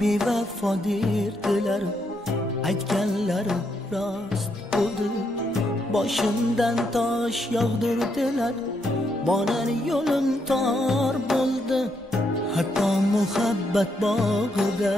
bevafo derdilar aytganlari rost bo'ldi. Boshimdan tosh yog'dirdilar borar yo'lim tor bo'ldi. Hatto muhabbat bog'ida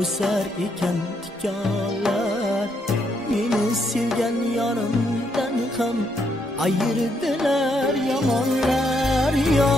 o'sar ekan tikonlar meni sevgan yorimdan ham ayirdilar yomonlar. Yo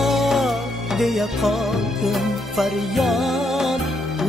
deya qoldim faryod.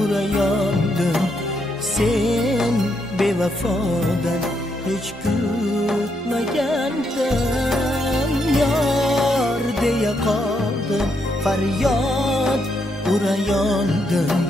yağmura yandım Sen bevafadan hiç kutmagandın Yar diye kaldım faryat urayandım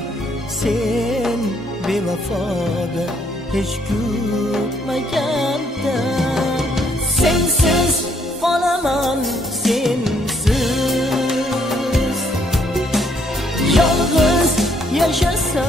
Sen bevafadan hiç kutmagandın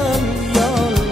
love your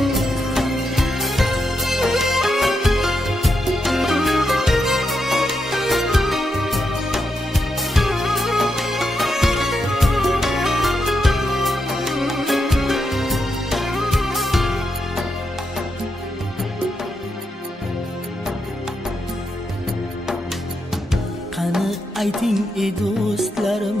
ayting ey do'stlarim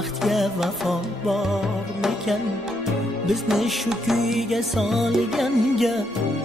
ahdga vafo bormikan? Bizni shu kuyga solganga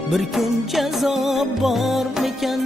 bir kun jazo bormikan?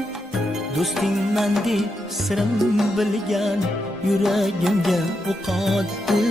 Do'stingman deb sirim bilgan yuragimga o'qotdi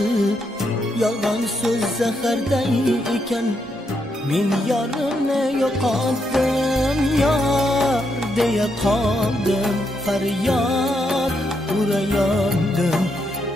yolg'on so'z zaharday ekan men yorimni yo'qotdim yor deya qoldim faryod. hura yandım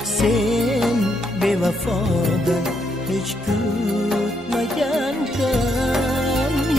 Sen bevafadan hiç kutmagandim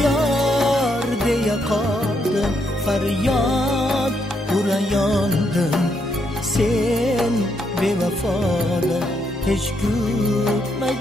Yar deya qoldim faryod hura yandım Sen bevafadan hiç kutmagandim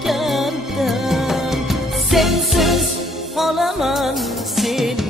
Sensiz olaman sensiz.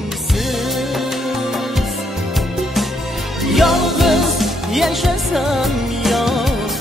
Yalnız yaşa kalsam yalnız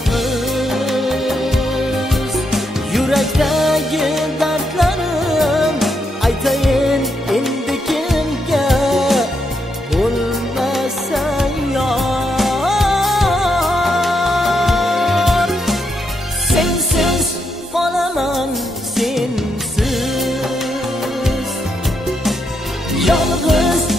Yürekte giden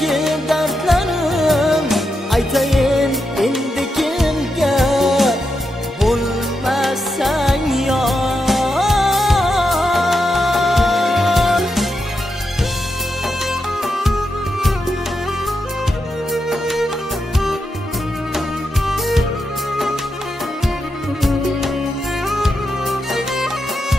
yeah.